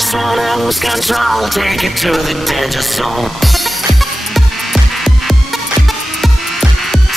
just wanna lose control, take it to the danger zone.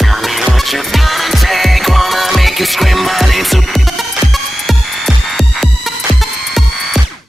Tell me what you're gonna take, wanna make you scream my name so.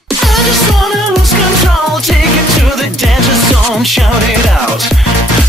I just wanna lose control, take it to the danger zone, shout it out.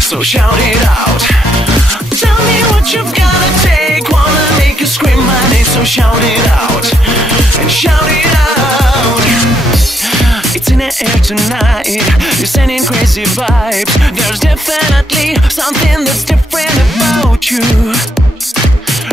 So shout it out. Tell me what you've gotta take, wanna make you scream my name, so shout it out. And shout it out. Air tonight. You're sending crazy vibes. There's definitely something that's different about you.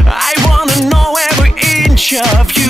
I wanna know every inch of you.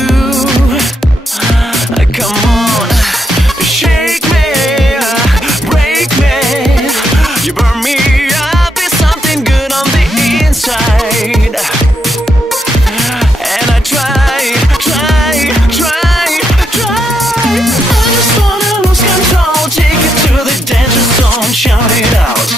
Out.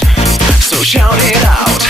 So shout it out.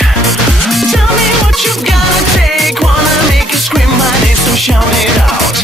Tell me what you gotta take, wanna make you scream my name, so shout it out.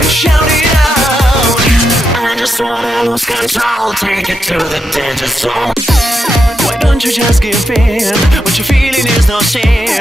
And shout it out. I just wanna lose control, take it to the danger zone. Why don't you just give in? What you're feeling is no sin.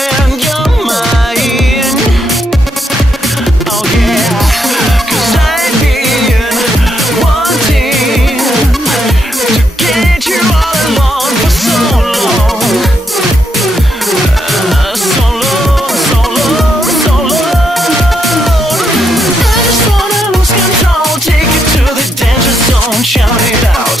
shout it out.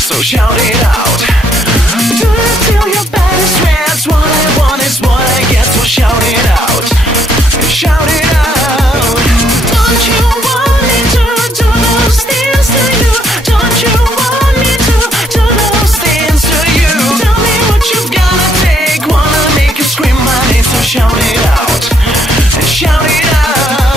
So shout it out.